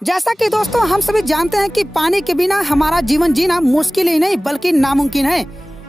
जैसा कि दोस्तों, हम सभी जानते हैं कि पानी के बिना हमारा जीवन जीना मुश्किल ही नहीं, बल्कि नामुमकिन है।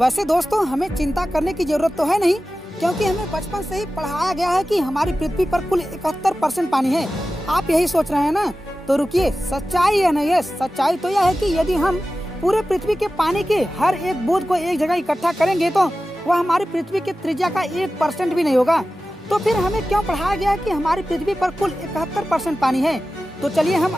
वैसे दोस्तों, हमें चिंता करने की ज़रूरत तो है नहीं, क्योंकि हमें बचपन से ही पढ़ाया गया है कि हमारी पृथ्वी पर कुल इकहत्तर परसेंट पानी है। आप यही सोच रहे हैं ना? तो रुकिए, सच्चाई है नहीं है? सच्चाई तो यह है कि यदि हम पूरे पृथ्वी के पानी के हर एक बूंद को एक जगह इकट्ठा करेंगे तो वह हमारी पृथ्वी के त्रिज्या का एक परसेंट भी नहीं होगा। तो फिर हमें क्यों पढ़ाया गया है कि हमारी पृथ्वी पर कुल इकहत्तर परसेंट पानी है? तो चलिए हम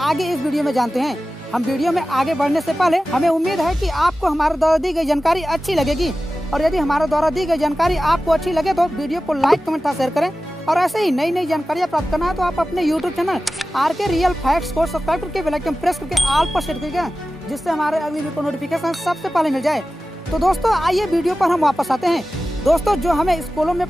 आगे इस वीडियो में जानते हैं। हम वीडियो में आगे बढ़ने से पहले हमें उम्मीद है कि आपको हमारे द्वारा दी गई जानकारी अच्छी लगेगी। और यदि हमारे द्वारा दी गई जानकारी आपको अच्छी लगे तो वीडियो को लाइक, कमेंट शेयर करें। और ऐसे ही नई नई जानकारियाँ प्राप्त करना है तो आप अपने YouTube channel R K real facts को सब्सक्राइब करके बेलाइकन प्रेस करके आल पर सेट करिएगा जिससे हमारे अगली वीडियो को नोटिफिकेशन सबसे पहले मिल जाए। तो दोस्तों, आइए वीडियो पर हम वापस आते हैं। दोस्तों, जो हमें स्कूलों में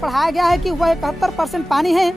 पढ़ाया गया है कि वह इकहत्तर परसेंट पानी है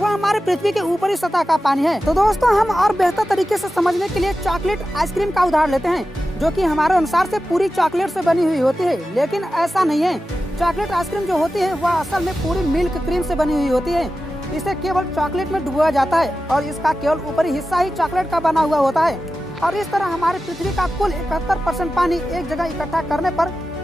वह हमारे पृथ्वी के ऊपरी सतह का पानी है। तो दोस्तों, हम और बेहतर तरीके से समझने के लिए चॉकलेट आइसक्रीम का उदाहरण लेते हैं, जो कि हमारे अनुसार से पूरी चॉकलेट से बनी हुई होती है। लेकिन ऐसा नहीं है। चॉकलेट आइसक्रीम जो होती है, वह असल में पूरी मिल्क क्रीम से बनी हुई होती है। इसे केवल चॉकलेट में डुबोया जाता है और इसका केवल ऊपरी हिस्सा ही चॉकलेट का बना हुआ होता है। और इस तरह हमारे पृथ्वी का कुल इकहत्तर परसेंट पानी एक जगह इकट्ठा करने पर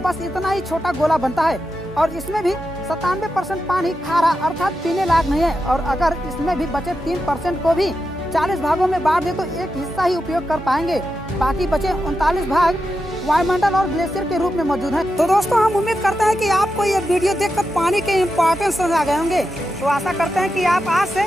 बस इतना ही छोटा गोला बनता है। और इसमें भी सतानवे परसेंट पानी खारा अर्थात पीने लायक नहीं है। और अगर इसमें भी बचे तीन परसेंट को भी चालीस भागों में बांट दे तो एक हिस्सा ही उपयोग कर पाएँगे। बाकी बचे उनतालीस भाग वायुमंडल और ग्लेशियर के रूप में मौजूद है। तो दोस्तों, हम उम्मीद करते हैं कि आपको ये वीडियो देखकर पानी के इम्पोर्टेंस समझ आ गए होंगे। तो आशा करते हैं कि आप आज से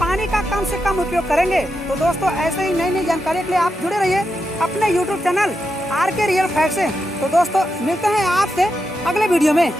पानी का कम से कम उपयोग करेंगे। तो दोस्तों, ऐसे ही नई नई जानकारी के लिए आप जुड़े रहिए अपने YouTube channel R K real fact से। तो दोस्तों, मिलते हैं आपसे अगले वीडियो में।